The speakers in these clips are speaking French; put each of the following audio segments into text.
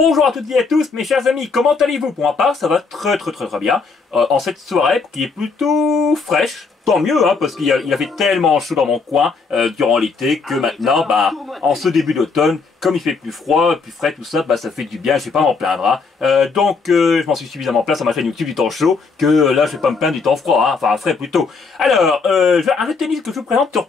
Bonjour à toutes et à tous, mes chers amis, comment allez-vous? Pour ma part, ça va très très très très bien. Euh, en cette soirée qui est plutôt fraîche, tant mieux, hein, parce qu'il a, a fait tellement chaud dans mon coin euh, durant l'été que maintenant, bah, en ce début d'automne, comme il fait plus froid, plus frais, tout ça, bah, ça fait du bien, je vais pas m'en plaindre. Hein. Euh, donc, euh, je m'en suis suffisamment plein sur ma chaîne YouTube du temps chaud que là, je vais pas me plaindre du temps froid, hein, enfin frais plutôt. Alors, un jeu de tennis que je vous présente sur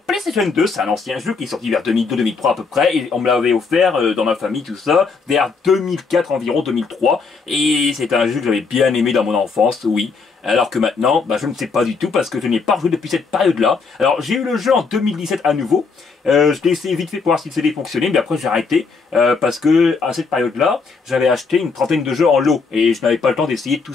PlayStation 2, c'est un ancien jeu qui est sorti vers 2002-2003 à peu près, et on me l'avait offert euh, dans ma famille, tout ça, vers 2004 environ, 2003, et c'est un jeu que j'avais bien aimé dans mon enfance, oui. Alors que maintenant, bah, je ne sais pas du tout parce que je n'ai pas rejoué depuis cette période-là. Alors j'ai eu le jeu en 2017 à nouveau. Euh, je l'ai essayé vite fait pour voir si le CD fonctionnait, mais après j'ai arrêté euh, parce que à cette période-là, j'avais acheté une trentaine de jeux en lot et je n'avais pas le temps d'essayer tous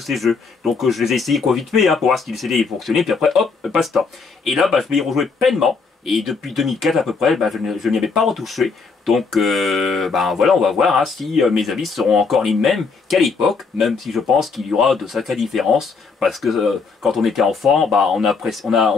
ces jeux. Donc euh, je les ai essayés quoi vite fait hein, pour voir si le CD fonctionnait, puis après hop, passe-temps. Et là, bah, je vais y rejouer pleinement. Et depuis 2004 à peu près, bah, je, n'y avais pas retouché. Donc, euh, ben voilà, on va voir hein, si euh, mes avis seront encore les mêmes qu'à l'époque, même si je pense qu'il y aura de sacrées différences, parce que euh, quand on était enfant, bah, on, a,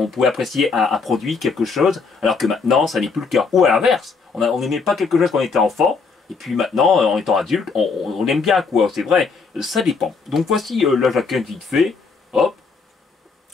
pouvait apprécier un, produit, quelque chose, alors que maintenant, ça n'est plus le cas. Ou à l'inverse, on n'aimait pas quelque chose quand on était enfant, et puis maintenant, en étant adulte, on, aime bien quoi, c'est vrai, ça dépend. Donc voici euh, la jaquette vite fait, hop.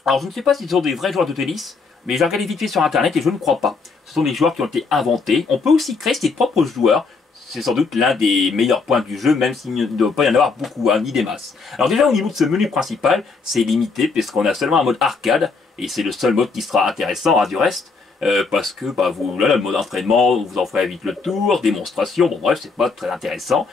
Alors je ne sais pas si ce sont des vrais joueurs de tennis, mais j'ai regardé vite fait sur internet et je ne crois pas. Ce sont des joueurs qui ont été inventés. On peut aussi créer ses propres joueurs. C'est sans doute l'un des meilleurs points du jeu, même s'il ne doit pas y en avoir beaucoup, hein, ni des masses. Alors déjà au niveau de ce menu principal, c'est limité puisqu'on a seulement un mode arcade, et c'est le seul mode qui sera intéressant hein, du reste. euh, parce que bah, vous, là, le mode entraînement, vous en ferez vite le tour, démonstration, bon bref, c'est pas très intéressant.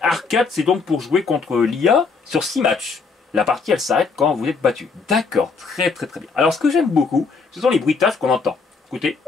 Arcade, c'est donc pour jouer contre l'IA sur 6 matchs. La partie, elle s'arrête quand vous êtes battu. D'accord, très très très bien. Alors ce que j'aime beaucoup, ce sont les bruitages qu'on entend. Écoutez.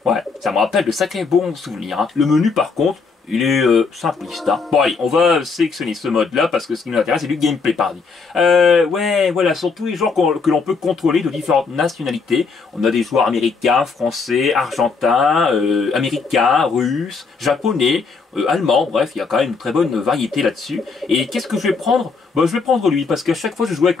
Ouais, ça me rappelle de sacrés bons souvenirs. hein. Le menu, par contre, il est euh, simpliste. hein. Bon, allez, on va sélectionner ce mode-là parce que ce qui nous intéresse, c'est du gameplay, pardi. Euh, ouais, voilà, sont tous les joueurs que l'on peut contrôler de différentes nationalités. On a des joueurs américains, français, argentins, euh, américains, russes, japonais, euh, allemands. Bref, il y a quand même une très bonne variété là-dessus. Et qu'est-ce que je vais prendre? Bah, Je vais prendre lui parce qu'à chaque fois, je joue avec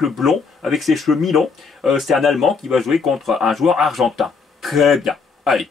le blond, avec ses cheveux mi-longs. Euh, c'est un Allemand qui va jouer contre un joueur argentin. Très bien. Allez,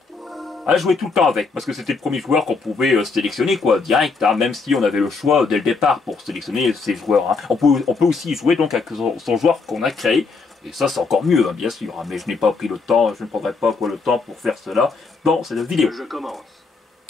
à jouer tout le temps avec, parce que c'était le premier joueur qu'on pouvait euh, sélectionner, quoi, direct, hein, même si on avait le choix dès le départ pour sélectionner ces joueurs. hein. On, peut, on peut aussi jouer donc avec son, son joueur qu'on a créé, et ça c'est encore mieux, hein, bien sûr, mais je n'ai pas pris le temps, je ne prendrai pas quoi le temps pour faire cela dans cette vidéo. Je commence.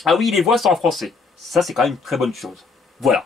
Ah oui, les voix sont en français, ça c'est quand même une très bonne chose. Voilà.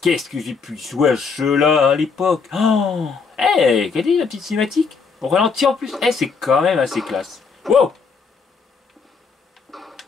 Qu'est-ce que j'ai pu jouer à ce jeu-là à l'époque? Oh Hey, quelle est la petite cinématique Au ralenti en plus, eh, c'est quand même assez classe. Wow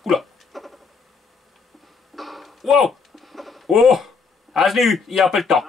Oula Wow Oh Ah, je l'ai eu, il n'y a pas le temps.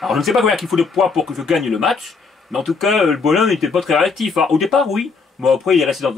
Alors, je ne sais pas combien il faut de points pour que je gagne le match, mais en tout cas, euh, le bonhomme n'était pas très réactif. hein. Au départ, oui, mais après, il est resté dans,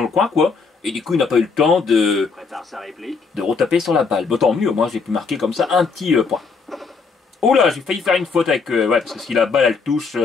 le coin, quoi. Et du coup, il n'a pas eu le temps de, de retaper sur la balle. Bon, tant mieux, moi, j'ai pu marquer comme ça un petit euh, point. Oh là, j'ai failli faire une faute avec... euh, ouais, parce que si la balle, elle touche...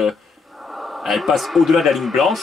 elle passe au-delà de la ligne blanche,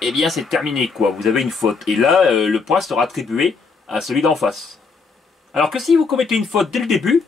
eh bien c'est terminé quoi, vous avez une faute. Et là, euh, le point sera attribué à celui d'en face. Alors que si vous commettez une faute dès le début,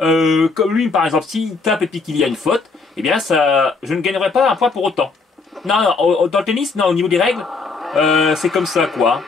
euh, comme lui par exemple, s'il tape et puis qu'il y a une faute, eh bien ça, je ne gagnerai pas un point pour autant. Non, non, dans le tennis, non, au niveau des règles, euh, c'est comme ça quoi.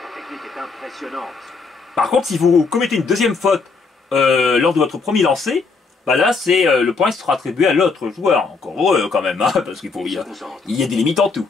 Par contre, si vous commettez une deuxième faute lors de votre premier lancer, bah là, c'est euh, le point sera attribué à l'autre joueur. Encore heureux quand même, hein, parce qu'il faut Il y a- il y a des limites en tout.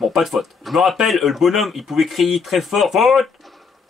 Bon, pas de faute. Je me rappelle, le bonhomme, il pouvait crier très fort, faute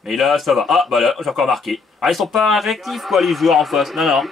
Mais là, ça va. Ah, bah là, j'ai encore marqué. Ah, ils sont pas réactifs, quoi, les joueurs en face. Non, non.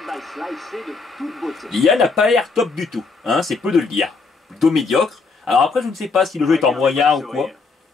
L'IA n'a pas l'air top du tout. Hein, c'est peu de le dire. Plutôt médiocre. Alors après, je ne sais pas si le jeu est en moyen ou quoi.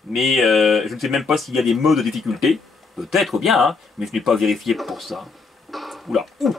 Mais euh, je ne sais même pas s'il y a des modes de difficulté. Peut-être bien, hein, mais je n'ai pas vérifié pour ça. Oula, ouh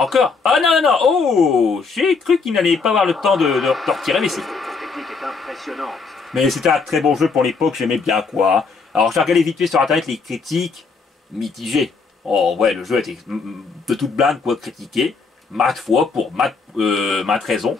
Encore Ah non, non, non Oh J'ai cru qu'il n'allait pas avoir le temps de, de, retirer, mais si. La technique est impressionnante. Mais c'était un très bon jeu pour l'époque, j'aimais bien quoi. Alors j'ai regardé vite fait sur internet les critiques mitigées. Oh ouais, le jeu était de toute blinde quoi critiqué, maintes fois pour maintes, euh. Bon,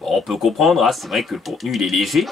on peut comprendre, hein, c'est vrai que le contenu il est léger.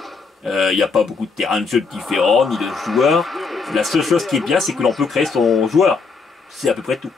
Euh, Il n'y a pas beaucoup de terrains de jeu différents, ni de joueurs. La seule chose qui est bien, c'est que l'on peut créer son joueur. C'est à peu près tout.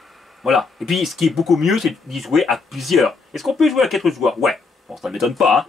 Voilà. Et puis ce qui est beaucoup mieux, c'est d'y jouer à plusieurs. Est-ce qu'on peut jouer à quatre joueurs? Ouais. Bon, ça ne m'étonne pas, hein.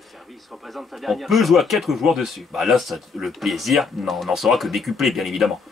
On peut jouer à 4 joueurs dessus. Bah là, le plaisir n'en sera que décuplé, bien évidemment.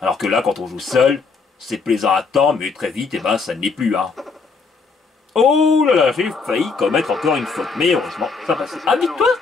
Alors que là, quand on joue seul, c'est plaisant à temps, mais très vite, et ben, ça ne l'est plus. Hein. Oh là là, j'ai failli commettre encore une faute. Mais heureusement, ça passe. Ah, victoire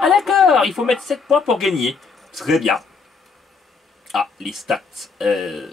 Ah d'accord, il faut mettre 7 points pour gagner. Très bien. Ah, les stats. Euh,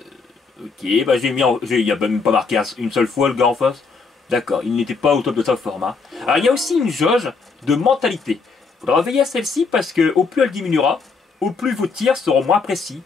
ok, bah j'ai mis en... j'ai- Il a même pas marqué un- une seule fois le gars en face. D'accord, il n'était pas au top de sa forme. hein. Alors il y a aussi une jauge de mentalité. Il faudra veiller à celle-ci parce que au plus elle diminuera, au plus vos tirs seront moins précis.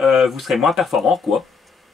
Euh, vous serez moins performant, quoi.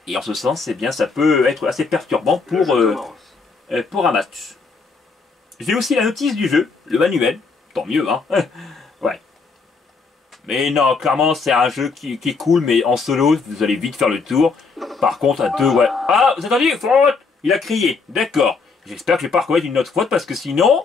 Et en ce sens, c'est bien, ça peut être assez perturbant pour, euh, euh, pour un match. J'ai aussi la notice du jeu, le manuel. Tant mieux, hein. ouais. Mais non, clairement, c'est un jeu qui, est cool, mais en solo, vous allez vite faire le tour. Par contre, à deux, ouais. Ah, vous entendu Faute Il a crié. D'accord. J'espère que je vais pas reconnaître une autre faute, parce que sinon...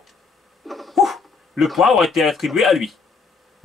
ouf, le point aurait été attribué à lui.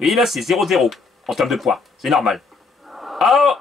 Et là, c'est 0-0 en termes de points. C'est normal. Ah.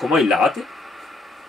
Comment il l'a raté?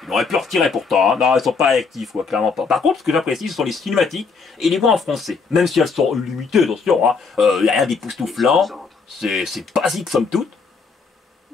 Il aurait pu retirer pourtant. hein. Non, elles sont pas actives, quoi, clairement pas. Par contre, ce que j'apprécie, ce sont les cinématiques et les voix en français. Même si elles sont limitées, attention, hein. Euh, y a rien d'époustouflant. C'est basique, somme toute.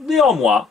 Néanmoins,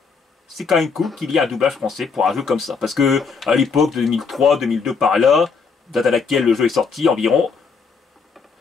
c'est quand même cool qu'il y ait un doublage français pour un jeu comme ça. Parce que, à l'époque de 2003, 2002 par là, date à laquelle le jeu est sorti environ,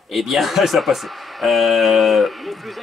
eh bien, ça passait. Euh,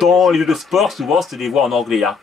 dans les jeux de sport, souvent, c'est des voix en anglais. hein.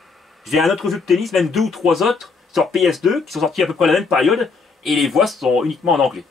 J'ai un autre jeu de tennis, même deux ou trois autres, sur PS2, qui sont sortis à peu près à la même période, et les voix sont uniquement en anglais.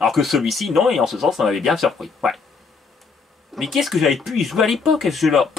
Alors que celui-ci, non, et en ce sens, ça m'avait bien surpris. Ouais. Mais qu'est-ce que j'avais pu y jouer à l'époque, à ce jeu-là?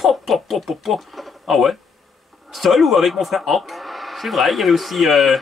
Ah ouais Seul ou avec mon frère Hank? C'est vrai, il y avait aussi euh,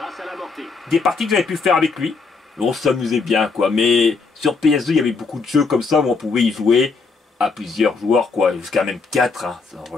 des parties que j'avais pu faire avec lui. On s'amusait bien, quoi. Mais sur PS2, il y avait beaucoup de jeux comme ça où on pouvait y jouer à plusieurs joueurs, quoi. Jusqu'à même 4. Hein. Oh.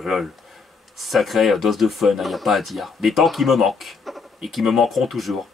Sacré euh, dose de fun, il n'y a pas à dire. Des temps qui me manquent. Et qui me manqueront toujours.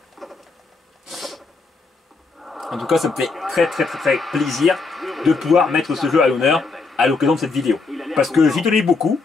En tout cas, ça me fait très très très très plaisir de pouvoir mettre ce jeu à l'honneur à l'occasion de cette vidéo. Parce que j'y tenais beaucoup.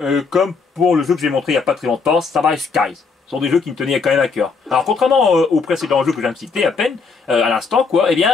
Euh, comme pour le jeu que j'ai montré il n'y a pas très longtemps, Starry Skies. Ce sont des jeux qui me tenaient quand même à cœur. Alors contrairement euh, aux précédents jeux que viens de citer à peine, euh, à l'instant quoi, eh bien,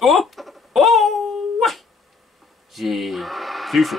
oh, oh, ouais, j'ai, j'ai eu chaud.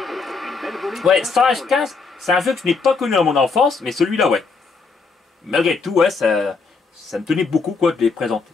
Ouais, Starry Skies, c'est un jeu que je n'ai pas connu dans mon enfance, mais celui-là ouais. Malgré tout, ouais, ça, ça me tenait beaucoup quoi de les présenter.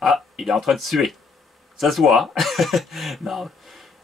Ah, il est en train de suer. Ça se voit. hein. non.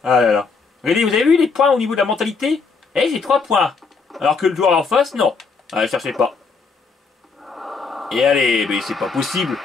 Ah là là. Regardez, vous avez vu les points au niveau de la mentalité? Eh, j'ai 3 points. Alors que le joueur en face, non. Ah, cherchez pas. Et allez, mais c'est pas possible.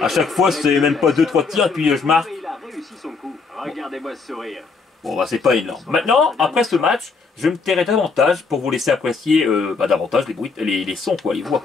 À chaque fois, c'est même pas 2-3 tirs, puis euh, je marque. Il a réussi son coup. Regardez-moi ce sourire. Bon, bah, c'est pas énorme. Maintenant, après ce match, je me tairai davantage pour vous laisser apprécier euh, bah, davantage les, bruits, les, les sons, quoi, les voix.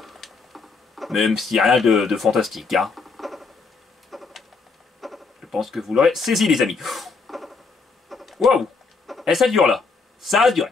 Même s'il n'y a rien de, de fantastique, hein. Je pense que vous l'aurez saisi, les amis. Waouh Et ça dure là. Ça a duré.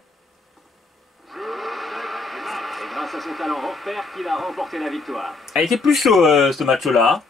Grâce à son talent hors pair qu'il a remporté la victoire. Elle était plus chaud euh, ce match-là.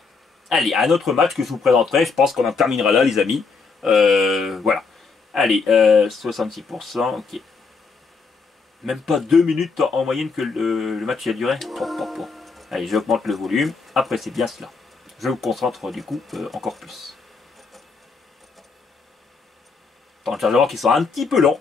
Allez, un autre match que je vous présenterai. Je pense qu'on en terminera là, les amis. Euh, voilà. Allez, euh, 66%, ok. Même pas deux minutes en moyenne que le, le match a duré. Allez, j'augmente le volume. Après, c'est bien cela. Je me concentre du coup euh, encore plus. Temps de chargement qui sont un petit peu longs.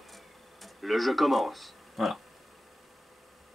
Le jeu commence.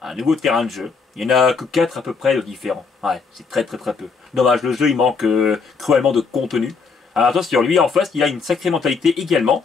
un nouveau terrain de jeu. Il n'y en a que 4 à peu près de différents. Ouais, c'est très très très peu. Dommage, le jeu il manque euh, cruellement de contenu. Alors attention, lui en face, il a une sacrée mentalité également.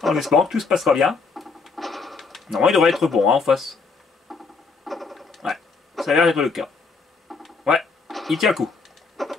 En espérant que tout se passera bien. Non, il devrait être bon hein, en face. Ouais, ça a l'air d'être le cas. Ouais, il tient le coup.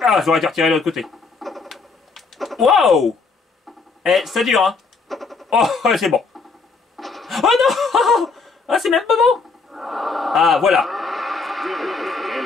Ah, j'aurais dû retirer de l'autre côté. Waouh Eh, ça dure, hein Oh, c'est bon. Oh non Ah, c'est même pas bon Ah, voilà.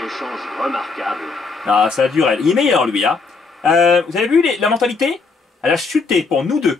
Échange remarquable. Ah, ça dure. Il est meilleur, lui, hein. Euh, vous avez vu les- la mentalité? Elle a chuté pour nous deux.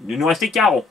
Il ne nous restait qu'un rond.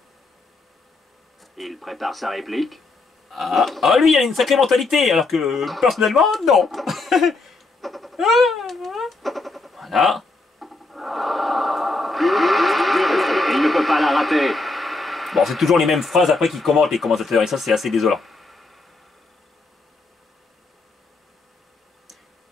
Il prépare sa réplique. Ah, ah, lui, il a une sacrée mentalité, alors que, personnellement, non. voilà. Il ne peut pas la rater. Bon, c'est toujours les mêmes phrases après qu'ils commentent, les commentateurs, et ça, c'est assez désolant.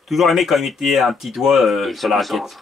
Toujours aimé quand il mettait un petit doigt euh, sur la raquette.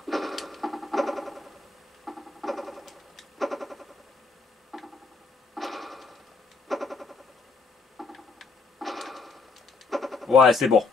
Ouais, c'est bon.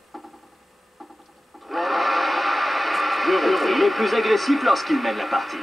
Il est plus agressif lorsqu'il mène la partie.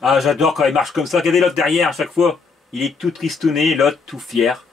Ah, j'adore quand il marche comme ça. Regardez l'autre derrière à chaque fois. Il est tout tristouné, l'autre tout fier.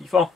Il fend.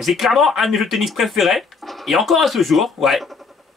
C'est clairement un de mes jeux de tennis préférés. Et encore à ce jour, ouais.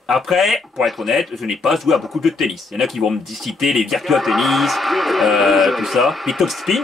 Après, pour être honnête, je n'ai pas joué à beaucoup de jeux de tennis. Il y en a qui vont me citer les Virtua Tennis, euh, tout ça. Les Top Spin.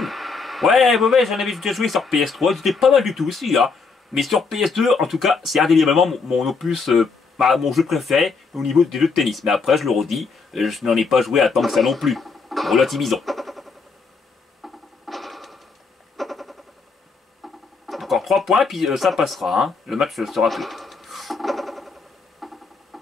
Ouais, ouais, j'en avais déjà joué sur PS3. C'était pas mal du tout aussi, hein. Mais sur PS2, en tout cas, c'est indéniablement mon, mon opus, euh, bah, mon jeu préféré au niveau des jeux de tennis. Mais après, je le redis, euh, je n'en ai pas joué à tant que ça non plus. Relativisons. Encore 3 points, puis euh, ça passera. Hein. Le match sera tout.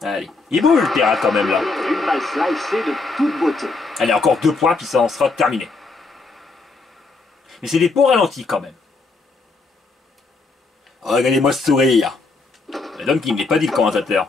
Allez. Il bouge le terrain quand même là. Une balle slicée de toute beauté. Allez, encore 2 points, puis ça en sera terminé. Mais c'est des beaux ralentis quand même. Regardez-moi ce sourire. Donc il ne l'est pas dit le commentateur.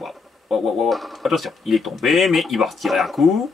Wow. Wow, wow, wow. Attention, il est tombé, mais il va retirer un coup.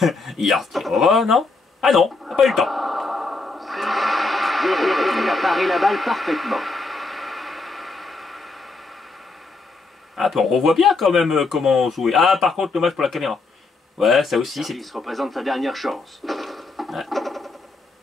il retirera, non? Ah non, pas eu le temps. La balle parfaitement. Ah, puis on revoit bien quand même euh, comment jouer. Ah, par contre, dommage pour la caméra. Ouais, ça aussi, c'est... Se représente sa dernière chance.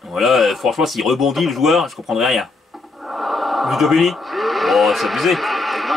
Voilà, euh, franchement, s'il rebondit le joueur, je comprendrai rien. Ludo Belli Oh, c'est abusé.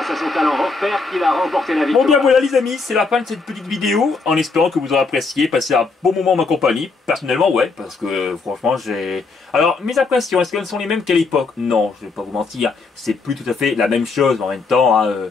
Grâce à son talent hors pair qu'il a remporté la Bon victoire. bien voilà les amis, c'est la fin de cette petite vidéo, en espérant que vous aurez apprécié, passé un bon moment en ma compagnie. Personnellement ouais, parce que franchement j'ai... Alors mes impressions, est-ce qu'elles sont les mêmes qu'à l'époque? Non, je vais pas vous mentir, c'est plus tout à fait la même chose en même temps. hein, euh,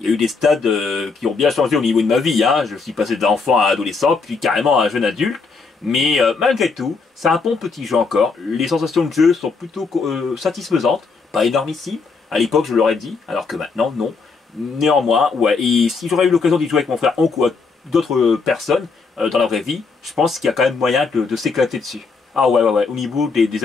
Il y a eu des stades euh, qui ont bien changé au niveau de ma vie. Hein. Je suis passé d'enfant à adolescent, puis carrément à un jeune adulte. Mais euh, malgré tout, c'est un bon petit jeu encore. Les sensations de jeu sont plutôt euh, satisfaisantes, pas énormissimes. À l'époque, je l'aurais dit, alors que maintenant, non. Néanmoins, ouais. Et si j'aurais eu l'occasion d'y jouer avec mon frère ou avec d'autres personnes euh, dans la vraie vie, je pense qu'il y a quand même moyen de, s'éclater dessus. Ah ouais, ouais, ouais. Au niveau des,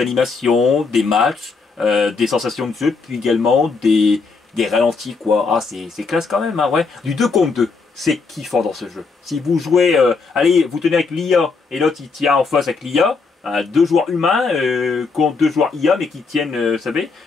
animations, des matchs, euh, des sensations de jeu, puis également des, des ralentis, quoi. Ah, c'est classe quand même, hein, ouais. Du 2 contre 2. C'est kiffant dans ce jeu. Si vous jouez, euh, allez, vous tenez avec l'IA et l'autre il tient en face avec l'IA, euh, deux joueurs humains euh, contre deux joueurs IA mais qui tiennent, euh,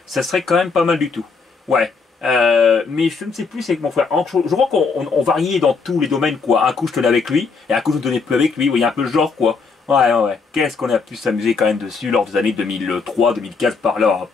ça serait quand même pas mal du tout. Ouais. Euh, mais je ne sais plus, c'est avec mon frère. Je, je vois qu'on on- on variait dans tous les domaines, quoi. Un coup je tenais avec lui, et un coup je ne tenais plus avec lui. Vous voyez un peu le genre, quoi. Ouais, ouais, ouais. Qu'est-ce qu'on a pu s'amuser quand même dessus lors des années 2003, 2004, par là.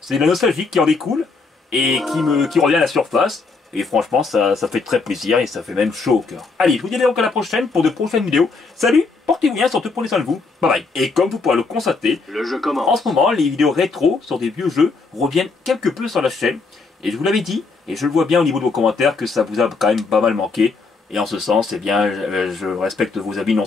C'est la nostalgie qui en découle et qui, me, qui revient à la surface. Et franchement, ça, ça fait très plaisir et ça fait même chaud au cœur. Allez, je vous dis donc à la prochaine pour de prochaines vidéos. Salut, portez-vous bien, surtout prenez soin de vous. Bye bye. Et comme vous pourrez le constater, Le jeu en commence. ce moment, les vidéos rétro sur des vieux jeux reviennent quelque peu sur la chaîne. Et je vous l'avais dit, et je le vois bien au niveau de vos commentaires, que ça vous a quand même pas mal manqué. Et en ce sens, eh bien, je, je respecte vos avis non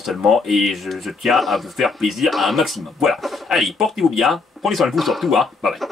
seulement, et je, je tiens à vous faire plaisir à un maximum. Voilà. Allez, portez-vous bien, prenez soin de vous surtout, hein. Bye bye.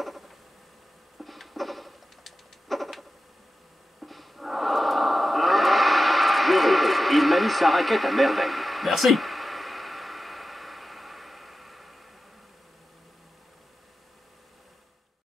Il manie sa raquette à merveille. Merci.